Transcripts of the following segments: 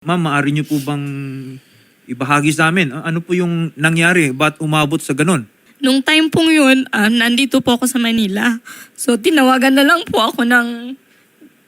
Ma'am, maaari niyo po bang ibahagi sa amin? Ano po yung nangyari? Ba't umabot sa ganun? Nung time pong yun, ah, nandito po ako sa Manila. So, tinawagan na lang po ako ng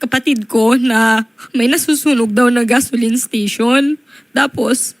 kapatid ko na may nasusunog daw na gasoline station. Tapos,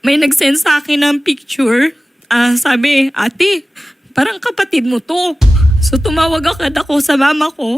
may nag-send sa akin ng picture. Ah, sabi, ate, parang kapatid mo to. So, tumawag agad ako sa mama ko.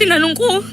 Tinanong ko,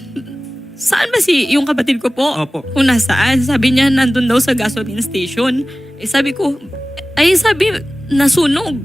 saan ba si yung kapatid ko po? Opo. Kung nasaan. Sabi niya, nandun daw sa gasoline station. Eh, sabi ko, ay sabi, nasunog.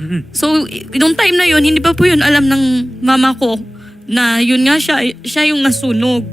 Mhm. So, nung time na yun, hindi pa po yun alam ng mama ko na yun nga siya, siya yung nasunog.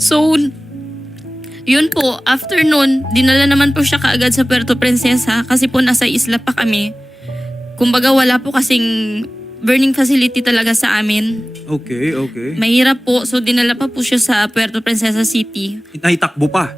So, yun po, after nun, dinala naman po siya kaagad sa Puerto Princesa kasi po nasa isla pa kami. Kumbaga wala po kasing burning facility talaga sa amin. Okay, okay. Mahirap po, so dinala pa po siya sa Puerto Princesa City. Naitakbo pa.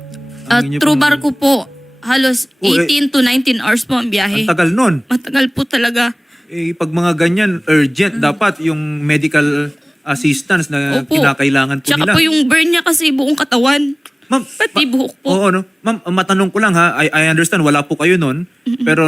Uh, Ang inyo true pong- barko po, halos Oh, eh, 18 to 19 hours po ang Ang biyahe. tagal nun. Matagal po talaga. Eh, pag mga ganyan, urgent, dapat yung medical assistance na Opo. kinakailangan po Tsaka nila. po yung burn niya kasi buong katawan. Ma'am, Pati ma- buhok po. Oo, no? Ma'am, matanong ko lang ha. I, I understand, wala po kayo nun. Pero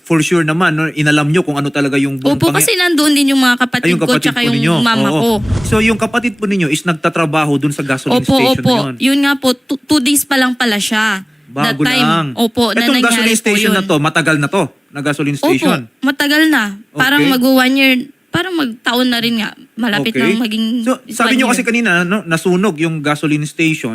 for sure naman, no, inalam nyo kung ano talaga yung buong Opo, pangya- kasi nandun din yung mga Ay, kapatid yung ko kapatid tsaka po yung ninyo. mama Oo. ko. So yung kapatid po ninyo is nagtatrabaho dun sa gasoline Opo, station opo. na yun. Yun nga po, two, two days pa lang pala siya. That Bago time, lang. Opo, na Itong nangyari gasoline po station yun. na to, matagal na to, na gasoline station. Opo, matagal na. Parang Okay. mag one year, parang magtaon na rin nga. Malapit na maging So, sabi nyo kasi kanina, no, nasunog yung gasoline station.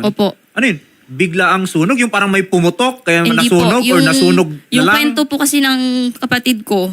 Opo. Ano yun? Bigla ang sunog? Yung parang may pumutok, kaya Hindi nasunog? po. or nasunog na yung lang? kwento po kasi ng kapatid ko,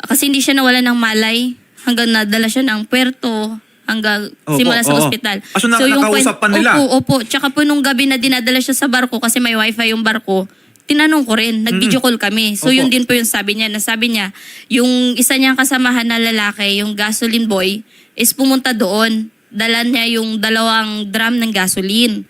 kasi hindi siya nawala ng malay hanggang nadala siya ng puerto, hanggang Opo, simula sa ospital. Ah, so na- nakausap pa nila? Opo, opo. Tsaka po nung gabi na dinadala siya sa barko kasi may wifi yung barko, tinanong ko rin, nag-video call kami. So Opo. yun din po yung sabi niya, na sabi niya, yung isa niyang kasamahan na lalaki, yung gasoline boy, is pumunta doon. Dala niya yung dalawang drum ng gasoline.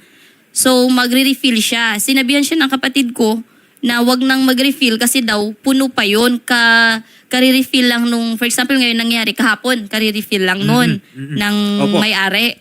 So, magre-refill siya. Sinabihan siya ng kapatid ko na wag nang mag-refill kasi daw puno pa yon ka kare-refill lang nung, for example, ngayon nangyari kahapon, kare-refill lang nun mhm. ng Opo. may-ari.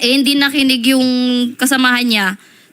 Eh, hindi nakinig yung kasamahan niya.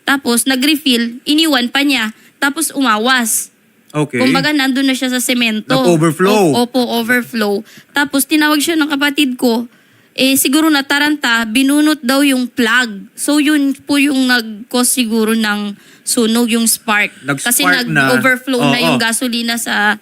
Tapos, nag-refill, iniwan pa niya. Tapos, umawas. Okay. Kumbaga, nandun na siya sa semento. Nag-overflow. O- opo, overflow. Tapos, tinawag siya ng kapatid ko, eh, siguro nataranta, binunot daw yung plug. So, yun po yung nag-cause siguro ng sunog, yung spark. Kasi Nag-spark na. nag-overflow na, Oo. yung gasolina sa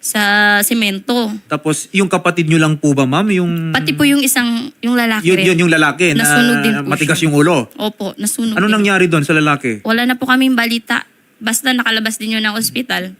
sa semento. Tapos, yung kapatid nyo lang po ba, ma'am? Yung... Pati po yung isang, yung lalaki Yun, rin. yun yung lalaki na Nasunog din po matigas siya. yung ulo. Opo, nasunog Ano din. nangyari doon sa lalaki? Wala na po kaming balita. Basta nakalabas din yun ng ospital.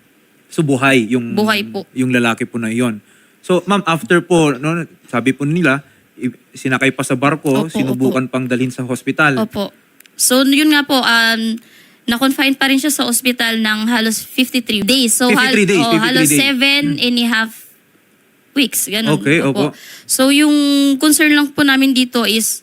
So buhay yung Buhay po. yung lalaki po na iyon. So ma'am after po no sabi po nila i- sinakay pa sa barko, Opo, sinubukan pang dalhin sa hospital. Opo. So, yun nga po, um, na-confine pa rin siya sa ospital ng halos 53 days. So, 53 days, oh, 53 halos days. 7 and a half weeks. Ganun. Okay, opo. So, yung concern lang po namin dito is,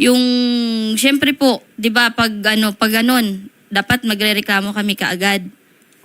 yung, syempre po, di ba, pag, ano, pag ganun, dapat magre-reklamo kami kaagad.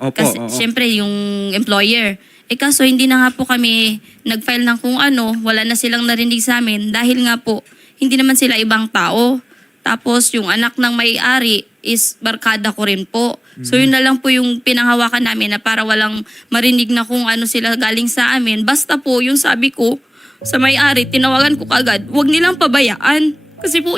Opo, Kasi oo. syempre yung employer. Eh kaso hindi na nga po kami nag-file ng kung ano, wala na silang narinig sa amin dahil nga po hindi naman sila ibang tao. Tapos yung anak ng may-ari is barkada ko rin po. So yun na lang po yung pinanghawakan namin na para walang marinig na kung ano sila galing sa amin. Basta po yung sabi ko sa may-ari, tinawagan ko kagad, huwag nilang pabayaan. Kasi po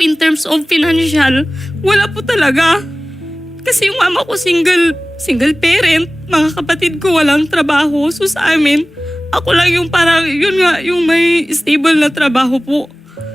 in terms of financial, wala po talaga. Kasi yung mama ko single, single parent, mga kapatid ko walang trabaho. So sa amin, ako lang yung parang, yun nga, yung may stable na trabaho po.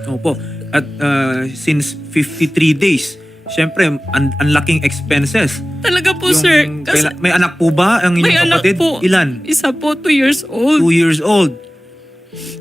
Opo. At uh, since 53 days, syempre an ang laking expenses. Talaga po, Yung sir. Kasi kaila- may anak po ba ang may inyong anak kapatid? po. Ilan? Isa po, two years old. Two years old.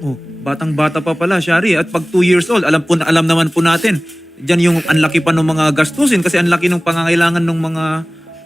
Oh, batang bata pa pala, Shari. At pag two years old, alam po na alam naman po natin. Diyan yung anlaki pa ng mga gastusin kasi anlaki ng pangangailangan ng mga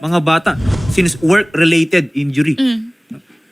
mga bata since work-related injury. Mm.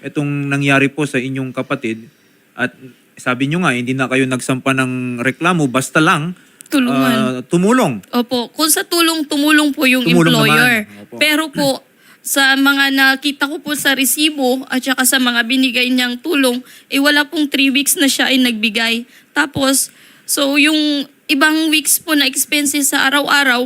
Itong nangyari po sa inyong kapatid at sabi nyo nga hindi na kayo nagsampa ng reklamo basta lang Tulungan. ah, tumulong. Opo, kung sa tulong, tumulong po yung Tumulong employer. Pero po, sa mga nakita ko po sa resibo at saka sa mga binigay niyang tulong, eh wala pong three weeks na siya ay nagbigay. Tapos, so yung ibang weeks po na expenses sa araw-araw,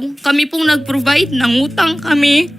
kami pong nag-provide, nangutang kami.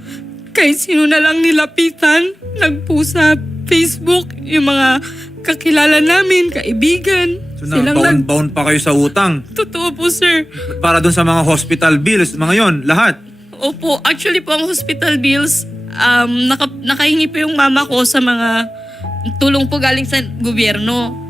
Kahit sino na lang nilapitan, nagpo sa Facebook, yung mga kakilala namin, kaibigan. So na, Silang nag... bound pa kayo sa utang. Totoo po, sir. Para dun sa mga hospital bills, mga yon, lahat. Opo, actually po ang hospital bills, um, naka, nakahingi po yung mama ko sa mga tulong po galing sa gobyerno.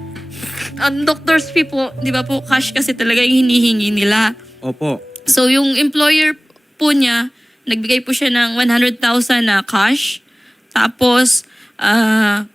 Ang doctor's fee po, di ba po, cash kasi talaga yung hinihingi nila. Opo. So yung employer po niya, nagbigay po siya ng 100,000 na cash. Tapos, ah,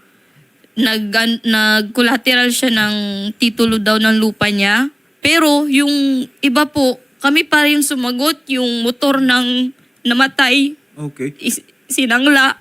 nag, nag-collateral siya ng titulo daw ng lupa niya. Pero yung iba po, kami pa rin sumagot yung motor ng namatay, Okay. is, sinangla.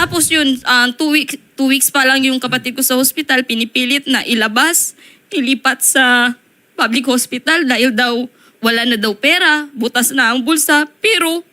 Tapos yun, ah, two, weeks, two weeks pa lang yung kapatid ko sa hospital, pinipilit na ilabas, ilipat sa public hospital dahil daw wala na daw pera, butas na ang bulsa. Pero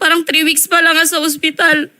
parang three weeks pa lang sa hospital,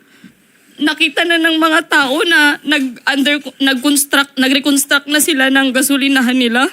nakita na ng mga tao na nag under nag-construct, nag-reconstruct na sila ng gasolinahan nila.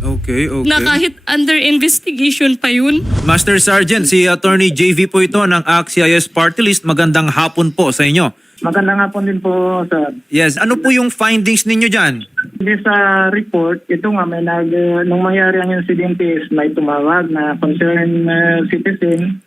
Okay, okay. Na kahit under investigation pa yun. Master Sergeant, si Attorney JV po ito ng ACT-CIS Party List. Magandang hapon po sa inyo. Maganda nga po din po sa Yes, ano po yung findings ninyo dyan? Hindi sa report, ito nga may nag uh, nung mangyari ang insidente is may tumawag na concerned uh, citizen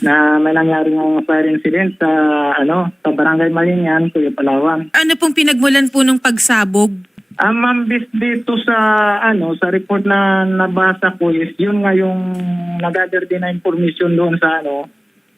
na may nangyari ng fire incident sa ano sa Barangay Malinyan, Kuya Palawan. Ano pong pinagmulan po ng pagsabog? Ang ma'am bis dito sa ano sa report na nabasa ko is yun nga yung nag-gather din na information doon sa ano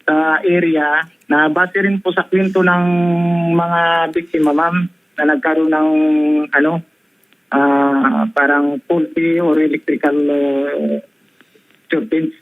sa area na base rin po sa kwento ng mga biktima ma'am na nagkaroon ng ano ah, parang faulty or electrical uh, shortage.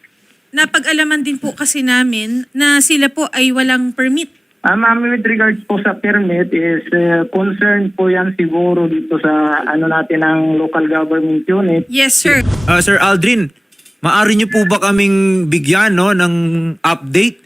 Napag-alaman din po kasi namin na sila po ay walang permit. Ah, ma'am, with regards po sa permit is uh, concern po yan siguro dito sa ano natin ng local government unit Yes, sir. Ah, Sir Aldrin, maari niyo po ba kaming bigyan no, ng update?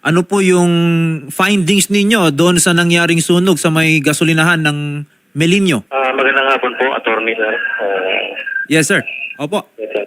Ano po yung findings ninyo doon sa nangyaring sunog sa may gasolinahan ng Melinyo? Ah, magandang hapon po, attorney sir. Ah, Yes, sir. Opo. yes, sir.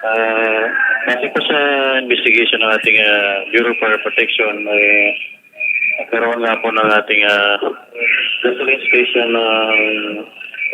Ah, base po sa investigation ng ating ah, Bureau for Protection, may nagkaroon nga po ng ating ah, gasoline station ng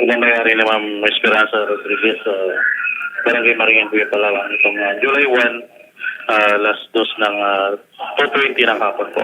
unang mayari ni Ma'am Esperanza Rodriguez sa Barangay Maringan, Buya Palawan. Itong ah, July 1, ah, last dose ng uh, 420 ng hapon po.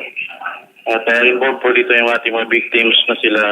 At uh, involved po dito yung ating mga victims na sila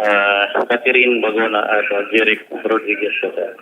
uh, Catherine Bagona at uh, Jeric Rodriguez. sir.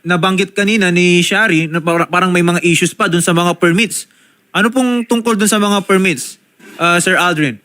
Nabanggit kanina ni Shari na par- parang may mga issues pa doon sa mga permits. Ano pong tungkol doon sa mga permits, ah, Sir Aldrin?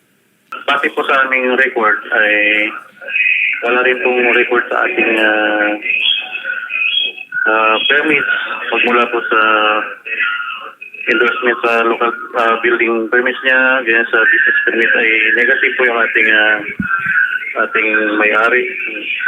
Pati po sa aming record ay wala rin pong record sa ating uh, uh, permits magmula po sa endorsement sa local uh, building permits niya, ganyan sa business permit ay negative po yung ating uh, ating may-ari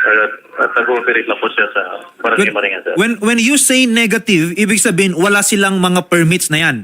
at, at nag-ooperate na po siya sa Barangay Maringan. sir. when, when you say negative, ibig sabihin wala silang mga permits na yan.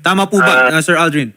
Tama po ba, ah, Ah. Sir Aldrin?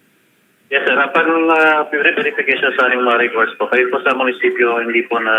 Yes, sir. Upon uh, verification sa aming mga records po, kahit po sa munisipyo, hindi po na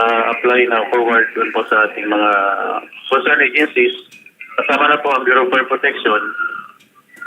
uh, apply na forward doon po sa ating mga concerned agencies. Kasama na po ang Bureau for Protection.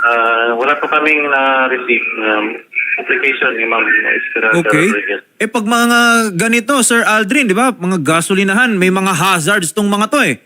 Uh, wala po kaming na-receive um, application ni Ma'am Esperanza Okay. Rodriguez. Eh pag mga ganito, Sir Aldrin, di ba? Mga gasolinahan, may mga hazards tong mga to eh.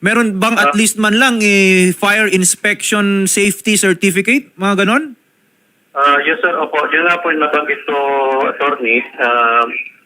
Meron bang at Ah. least man lang eh, fire inspection safety certificate? Mga ganon? Uh, yes, sir. Opo, yun nga po yung nabanggit ko, attorney. Uh,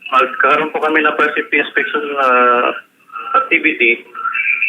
magkaroon po kami ng safety inspection uh, activity.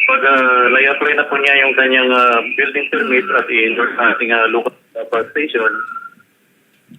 Pag uh, na-apply na po niya yung kanyang uh, building permit at i-endorse sa ating uh, local power station,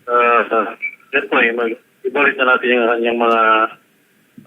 uh, uh, yan po eh, mag ibulit na natin yung kanyang mga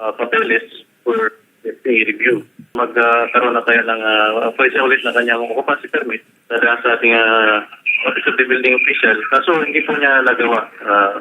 uh, papeles for safety review. Magkaroon na tayo ng uh, siya ulit ng kanyang occupancy permit na sa ating uh, Office of the Building Official. Kaso hindi po niya nagawa, uh,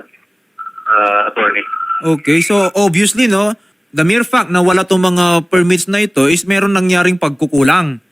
uh, attorney. Okay, so obviously no, the mere fact na wala tong mga permits na ito is meron nangyaring pagkukulang.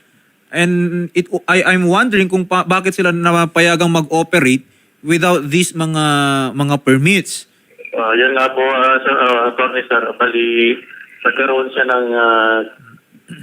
And it, I, I'm wondering kung pa, bakit sila napayagang mag-operate without these mga mga permits. Uh, yan nga po, uh, sir, uh, attorney sir, bali nagkaroon siya ng uh,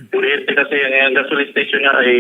kuryente kasi ang gasoline station niya ay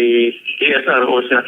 ESRO siya.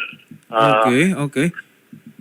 Ah, Okay, okay.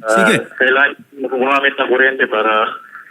ah, Sige. kailangan gumamit ng kuryente para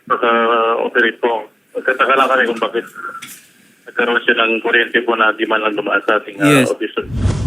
maka-operate po. Magkataka lang kami kung bakit nagkaroon siya ng kuryente po na di man lang dumaan sa ating ah, Yes. office.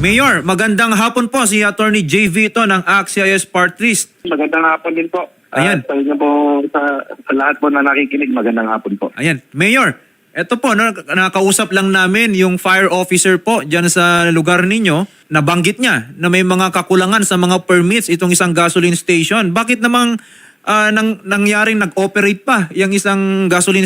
Mayor, magandang hapon po si Attorney JV ito ng AXIS Part List. Magandang hapon din po. Ayan. Ah, sa inyo po, sa, sa lahat po na nakikinig, magandang hapon po. Ayan. Mayor, eto po, no, nakausap lang namin yung fire officer po dyan sa lugar ninyo. Nabanggit niya na may mga kakulangan sa mga permits itong isang gasoline station. Bakit namang ah, nang, nangyaring nag-operate pa yung isang gasoline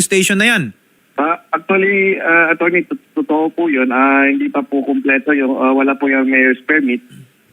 station na yan? Ah, actually, uh, attorney, tot- totoo po yun. Ah, hindi pa po kumpleto yung, ah, wala po yung mayor's permit.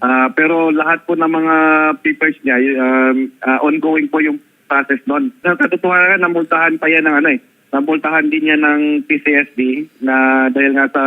Ah, pero lahat po ng mga papers niya, um, ah, ongoing po yung process doon. Sa katotohanan, namultahan pa yan ng ano eh. Namultahan din yan ng PCSD na dahil nga sa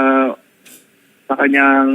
sa kanyang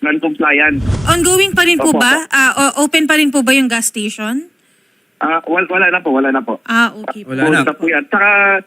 non-compliance. Ongoing pa rin po Opo, ba? O- open pa rin po ba yung gas station? Ah, wal- wala na po, wala na po. Ah, okay. po. Wala na. Punta po yan. Saka,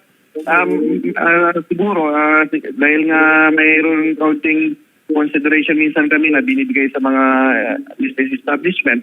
um, ah, siguro, ah, sig- dahil nga mayroon counting consideration minsan kami na binibigay sa mga uh, business establishment,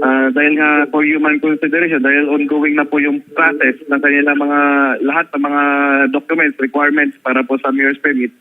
ah, dahil nga for human consideration, dahil ongoing na po yung process ng kanilang mga, lahat ng mga documents, requirements para po sa mayor's permit,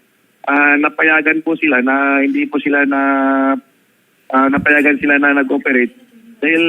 ah, napayagan po sila na hindi po sila na ah, napayagan sila na nag-operate dahil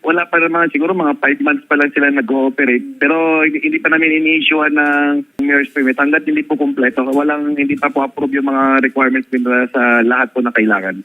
wala pa naman siguro mga 5 months pa lang sila nag-ooperate pero hindi, pa namin ini-issuean ng mayor's permit hanggat hindi po kumpleto walang hindi pa po approve yung mga requirements nila sa lahat po na kailangan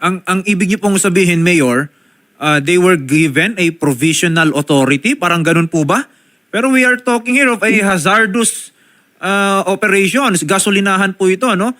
Ang, ang ibig niyo pong sabihin, Mayor, uh, they were given a provisional authority? Parang ganun po ba? Pero we are talking here of a hazardous uh, operations. Gasolinahan po ito, no?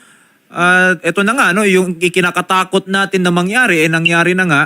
At ito na nga, no, yung ikinakatakot natin na mangyari, eh nangyari na nga.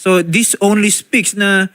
So this only speaks na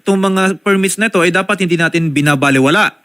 itong mga permits na ito ay dapat hindi natin binabaliwala.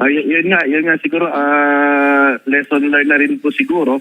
Ah, y- yun nga, yun nga siguro ah, lesson learned na rin po siguro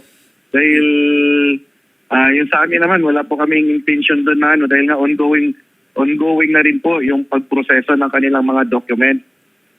dahil ah yung sa amin naman wala po kaming intention doon na ano dahil nga ongoing ongoing na rin po yung pagproseso ng kanilang mga document.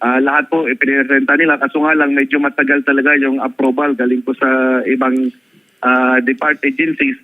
Ah, lahat po ipinresenta nila kaso nga lang medyo matagal talaga yung approval galing po sa ibang ah, depart agencies.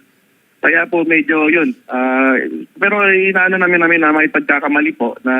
Kaya po medyo yun. ah, pero inaano namin namin na may pagkakamali po na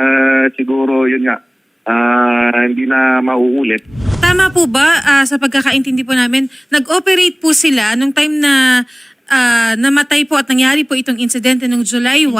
siguro yun nga ah, hindi na mauulit. Tama po ba ah, sa pagkakaintindi po namin, nag-operate po sila nung time na ah, namatay po at nangyari po itong insidente nung July 1.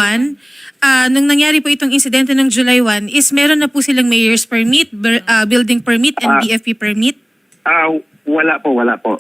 ah, nung nangyari po itong insidente nung July 1 is meron na po silang mayor's permit, ber- ah, building permit and Ah. BFP permit. Ah, wala po, wala po.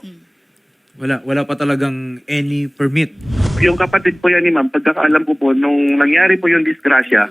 Wala, wala pa talagang any permit. Yung kapatid po yan ni ma'am, pagkakaalam ko po, nung nangyari po yung disgrasya,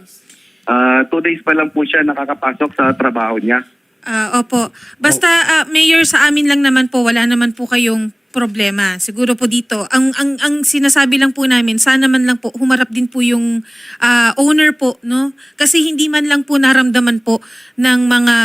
ah, two days pa lang po siya nakakapasok sa trabaho niya. Ah, opo. Basta ah, mayor sa amin lang naman po, wala naman po kayong problema. Siguro po dito, ang ang ang sinasabi lang po namin, sana man lang po humarap din po yung ah, owner po, no? Kasi hindi man lang po naramdaman po ng mga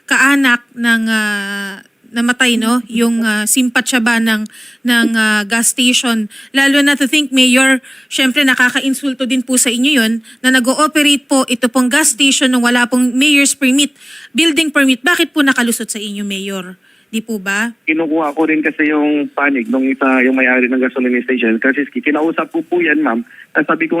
kaanak ng ah, namatay no yung uh, simpatya ba ng ng ah, gas station lalo na to think mayor syempre nakakainsulto din po sa inyo yon na nag-ooperate po ito pong gas station nung wala pong mayor's permit building permit bakit po nakalusot sa inyo mayor di po ba Kinukuha ko rin kasi yung panig nung isa yung may-ari ng gasoline station kasi kinausap ko po yan ma'am. Sabi ko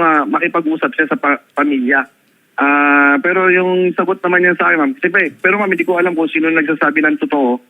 nga makipag-usap siya sa pa- pamilya. Ah, pero yung sagot naman niya sa akin ma'am, pe- pero ma'am hindi ko alam kung sino nagsasabi ng totoo.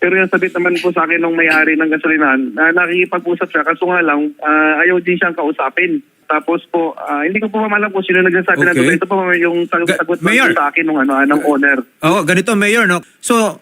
Pero yung sabi naman po sa akin nung may-ari ng gasolinahan, na nakikipag-usap siya kaso nga lang ah, ayaw din siyang kausapin. Tapos po, ah, hindi ko po ma'am alam kung sino nagsasabi ng Okay. totoo. Ito po yung sagot Mayor. sa akin nung ano, ah, ng owner. Oo, ganito Mayor, no? So,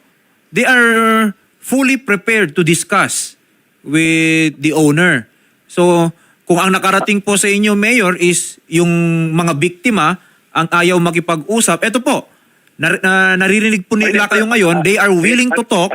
they are fully prepared to discuss with the owner. So, kung ang nakarating po sa inyo, Mayor, is yung mga biktima ang ayaw makipag-usap, eto po, nar- na- naririnig po nila kayo ngayon, they are willing to talk.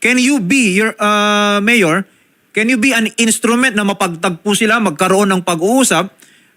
Can you be, your uh, Mayor, can you be an instrument na mapagtagpo sila, magkaroon ng pag-uusap,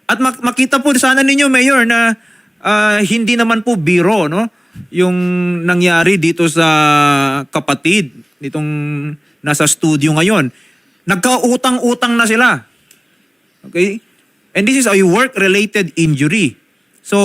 at mak- makita po sana ninyo, Mayor, na ah, hindi naman po biro, no? Yung nangyari dito sa kapatid, nitong nasa studio ngayon. Nagkautang-utang na sila. Okay? And this is a work-related injury. So,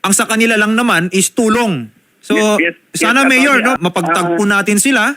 ang sa kanila lang naman is tulong. So, Yes, yes, yes, sana Atty. Mayor, no, Ah, mapagtagpo natin sila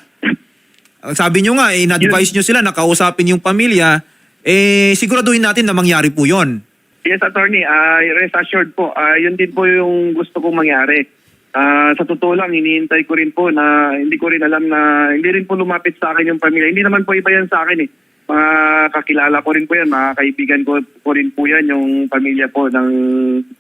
Sabi nyo nga, eh, in-advise nyo sila na kausapin yung pamilya, eh siguraduhin natin na mangyari po yon. Yes, attorney. ah rest assured po. ah yun din po yung gusto kong mangyari. Ah sa totoo lang, iniintay ko rin po na hindi ko rin alam na hindi rin po lumapit sa akin yung pamilya. Hindi naman po iba yan sa akin eh. Mga kakilala ko rin po yan, mga kaibigan ko, ko rin po yan, yung pamilya po ng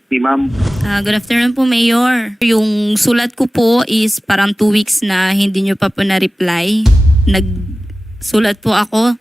ni ma'am. Ah, good afternoon po, Mayor. Yung sulat ko po is parang two weeks na hindi nyo pa po na-reply. Nagsulat po ako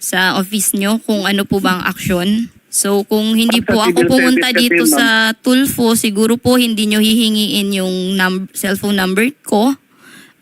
sa office nyo kung ano po bang aksyon. So kung hindi po ako pumunta dito sa Tulfo, siguro po hindi nyo hihingiin yung num- cellphone number ko.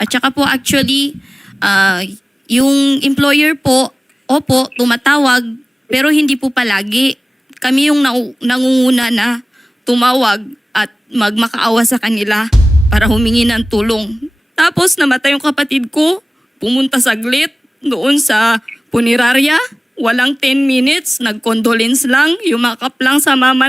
At saka po actually, ah, yung employer po, opo, tumatawag, pero hindi po palagi. Kami yung nau- nangunguna na tumawag at magmakaawa sa kanila para humingi ng tulong. Tapos namatay yung kapatid ko, pumunta saglit doon sa punerarya. Walang 10 minutes, nag-condolence lang, yumakap lang sa mama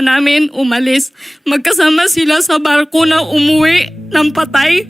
namin, umalis. Magkasama sila sa barko na umuwi ng patay.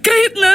Kahit na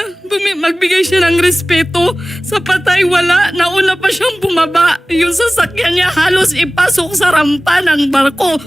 magbigay siya ng respeto sa patay, wala. Nauna pa siyang bumaba. Yung sasakyan niya halos ipasok sa rampa ng barko.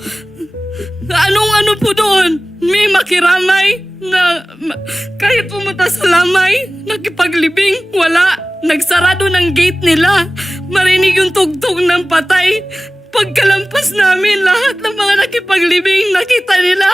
Anong ano po doon? May makiramay na ma- kahit pumunta sa lamay, nakipaglibing, wala. Nagsarado ng gate nila. Marinig yung tugtog ng patay. Pagkalampas namin, lahat ng mga nakipaglibing, nakita nila.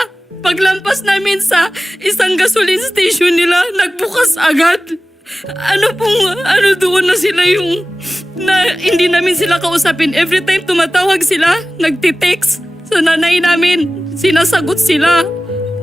Paglampas namin sa isang gasoline station nila, nagbukas agad. Ano pong, ano doon na sila yung, na hindi namin sila kausapin. Every time tumatawag sila, nagtitext sa nanay namin. Sinasagot sila.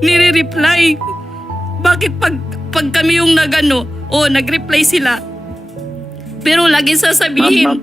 Nire-reply. Bakit pag, pag kami yung nagano, o nag-reply sila. Pero lagi Ma'am, sasabihin, ma'am.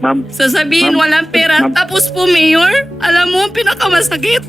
Ma'am, sasabihin Ma'am, walang pera. ma'am. Tapos po, Mayor, alam mo, pinakamasakit.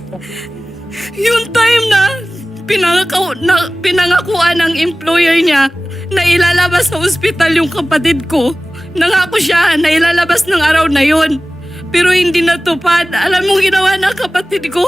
Yung time na, pinangako, na pinangakuan ng employer niya na ilalabas sa ospital yung kapatid ko. Nangako siya na ilalabas ng araw na yon. Pero hindi natupad. Alam mo ginawa ng kapatid ko?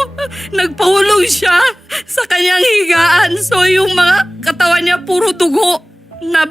Nagpahulog siya sa kanyang higaan. So yung mga katawan niya puro dugo na,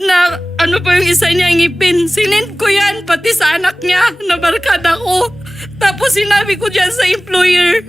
na ano pa yung isa niya ngipin. Sinend ko yan, pati sa anak niya, na barkada ko. Tapos sinabi ko dyan sa employer,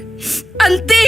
Ante,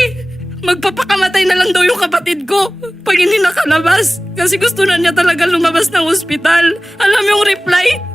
magpapakamatay na lang daw yung kapatid ko pag hindi nakalabas. Kasi gusto na niya talaga lumabas ng ospital. Alam yung reply?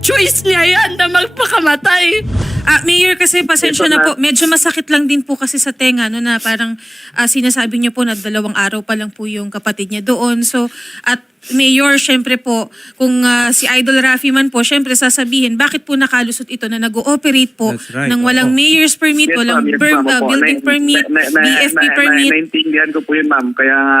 Choice niya yan na magpakamatay. Ah, Mayor, kasi pasensya na po. Medyo masakit lang din po kasi sa tenga, no, na parang ah, sinasabi niyo po na dalawang araw pa lang po yung kapatid niya doon. So, at Mayor, syempre po, kung ah, si Idol Rafi man po, syempre sasabihin, bakit po nakalusot ito na nag-ooperate po That's right, ng walang oo. mayor's permit, Yes, walang ma'am. Yes, ma'am. ah, Opo. building Na- permit, na- na- BFP na- na- permit. Naintindihan ko po yun, ma'am. Kaya nga,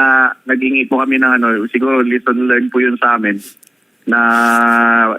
naging po kami ng ano, siguro lesson learned po yun sa amin na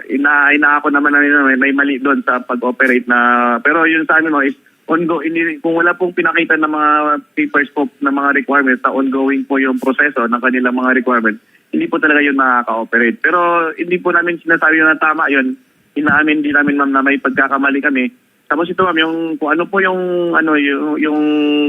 ina ina ako naman na may, may mali doon sa pag-operate na pero yun sa amin no, is ongoing kung wala pong pinakita ng mga papers po ng mga requirements na ongoing po yung proseso ng kanilang mga requirements hindi po talaga yun makaka-operate pero hindi po namin sinasabi na tama yun. Inaamin din namin ma'am na may pagkakamali kami. Tapos ito ma'am, yung kung ano po yung ano yung, yung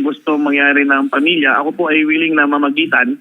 gusto mangyari ng pamilya, ako po ay willing na mamagitan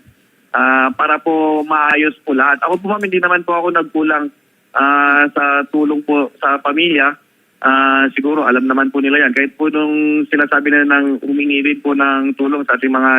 ah, para po maayos po lahat. Ako po ma'am, hindi naman po ako nagkulang ah, sa tulong po sa pamilya. Ah, siguro alam naman po nila yan. Kahit po nung sinasabi na ng humingi rin po ng tulong sa ating mga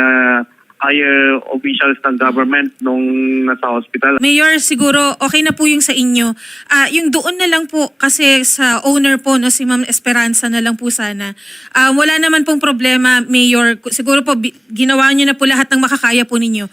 higher officials ng government nung nasa hospital. Mayor, siguro okay na po yung sa inyo. Ah, yung doon na lang po kasi sa owner po no si Ma'am Esperanza na lang po sana. Ah, wala naman pong problema, Mayor. Siguro po ginawa niyo na po lahat ng makakaya po ninyo.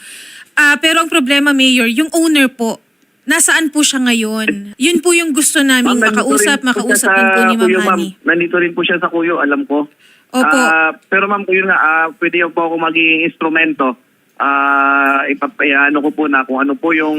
Ah, pero ang problema, Mayor, yung owner po Nasaan po siya ngayon? Yun po yung gusto naming Ma'am, nandito makausap, rin po siya makausap sa din po ni Ma'am Kuyo. Nandito rin po siya sa Kuyo, alam ko. Opo. Ah, pero ma'am, Kuyo nga, ah, pwede po ako maging instrumento. Ah, ipapayano ko po na kung ano po yung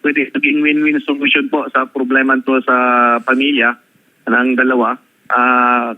pwede maging win-win solution po sa problema to sa pamilya ng dalawa. Ah,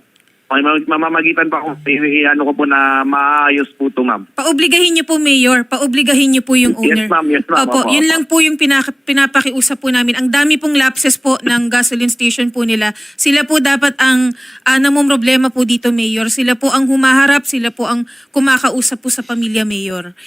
may mag- mamamagitan pa ako, i-ano ko po na maayos po to ma'am. Paobligahin niyo po, Mayor. Paobligahin niyo po yung Yes, owner. ma'am. Yes, ma'am. Opo, Opo, yun lang po yung pinaka- pinapakiusap po namin. Ang dami pong lapses po ng gasoline station po nila. Sila po dapat ang uh, problema po dito, Mayor. Sila po ang humaharap, sila po ang kumakausap po sa pamilya, Mayor.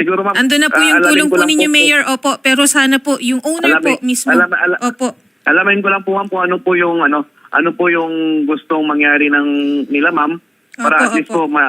siguro ma'am. Ando na po ah, yung alamin tulong ko po lang ninyo, Mayor. Opo, pero sana po yung owner po Alamin- mismo. alam- ala- Opo. Alamin ko lang po ma'am kung ano po yung ano ano po yung gustong mangyari ng nila ma'am para Opo, at least opo. po ma,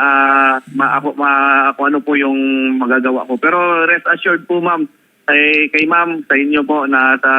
ma, ako, ma, kung ano po yung magagawa ko. Pero rest assured po ma'am kay, kay ma'am sa inyo po na sa,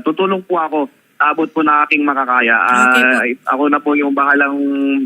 tutulong po ako abot po na aking makakaya. Ah, Okay po. ako na po yung bahalang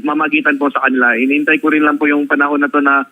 mamagitan po sa kanila. Inintay ko rin lang po yung panahon na to na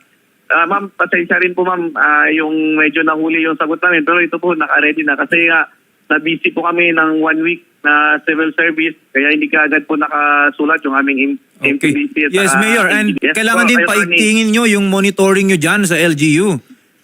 Ah, ma'am, pasensya rin po ma'am, Ah, yung medyo nahuli yung sagot namin. Pero ito po, naka-ready na. Kasi nga, na-busy po kami ng one week na civil service. Kaya hindi ka agad po nakasulat yung aming MPBC. at Yes, Mayor. And Yes kailangan po, din paigtingin nyo yung monitoring nyo dyan sa LGU.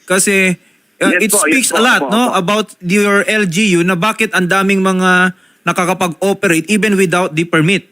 Kasi uh, Yes it po, yes speaks a po, lot opo, no opo. about your LGU na bakit ang daming mga nakakapag-operate even without the permit.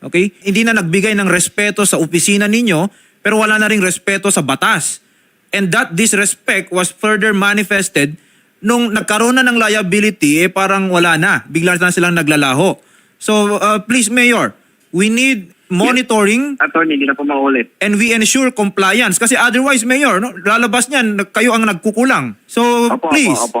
Okay? Hindi na nagbigay ng respeto sa opisina ninyo, pero wala na ring respeto sa batas. And that disrespect was further manifested nung nagkaroon na ng liability, eh parang wala na. Bigla na silang naglalaho. So, uh, please, Mayor, we need monitoring Attorney, hindi na po maulit. and we ensure compliance. Kasi otherwise, Mayor, no, lalabas niyan, kayo ang nagkukulang. So, Opo, please, opo, opo.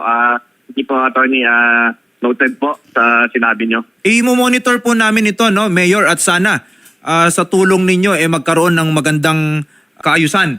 Ah, hindi po, attorney, ah, noted po sa sinabi nyo. i-monitor po namin ito, no, Mayor, at sana ah, sa tulong ninyo, eh, magkaroon ng magandang kaayusan.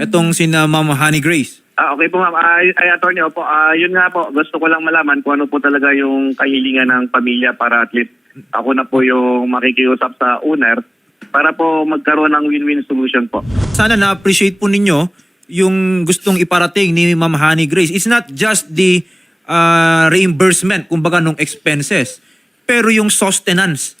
Itong sina Ma'am Honey Grace. Ah, okay po ma'am. Ay, ay attorney, opo. Ah, yun nga po, gusto ko lang malaman kung ano po talaga yung kahilingan ng pamilya para at least ako na po yung makikiusap sa owner para po magkaroon ng win-win solution po. Sana na-appreciate po ninyo yung gustong iparating ni Ma'am Honey Grace. It's not just the ah, reimbursement, kumbaga, nung expenses, pero yung sustenance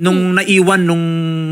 nung naiwan nung,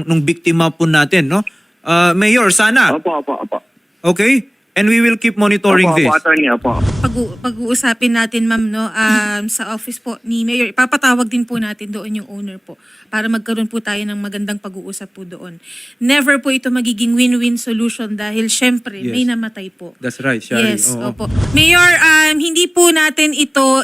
nung biktima po natin, no? Ah, Mayor, sana, Opo, opo, opo. okay? And we will keep monitoring opo, this. Opo, attorney, opo. pag pag-uusapin natin ma'am no um, sa office po ni Mayor ipapatawag din po natin doon yung owner po para magkaroon po tayo ng magandang pag-uusap po doon never po ito magiging win-win solution dahil syempre Yes. may namatay po That's right, Shari. Yes, Oo. opo. Mayor, um, hindi po natin ito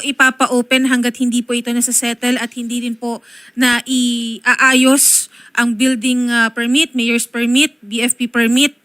ipapa-open hanggat hindi po ito nasa-settle at hindi din po na iaayos ang building uh, permit, mayor's permit, BFP permit.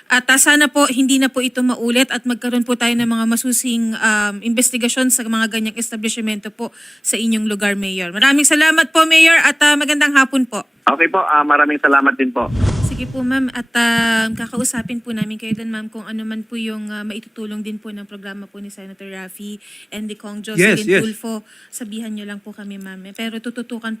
At uh, sana po hindi na po ito maulit at magkaroon po tayo ng mga masusing um, investigasyon sa mga ganyang establishmento po sa inyong lugar, Mayor. Maraming salamat po, Mayor, at uh, magandang hapon po. Okay po, ah, maraming salamat din po. Sige po ma'am at ah, kakausapin po namin kayo din ma'am kung ano man po yung ah, maitutulong din po ng programa po ni Senator Raffy and the Kong Jocelyn Yes, yes. Tulfo. Sabihan nyo lang po kami ma'am. Eh, Pero tututukan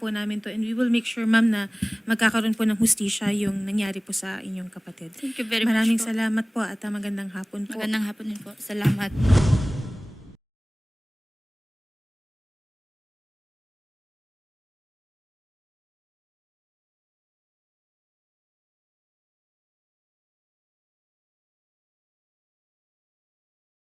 po namin to and we will make sure ma'am na magkakaroon po ng hustisya yung nangyari po sa inyong kapatid. Thank you very Maraming much po. salamat po at ah, magandang hapon po. Magandang hapon din po. Salamat.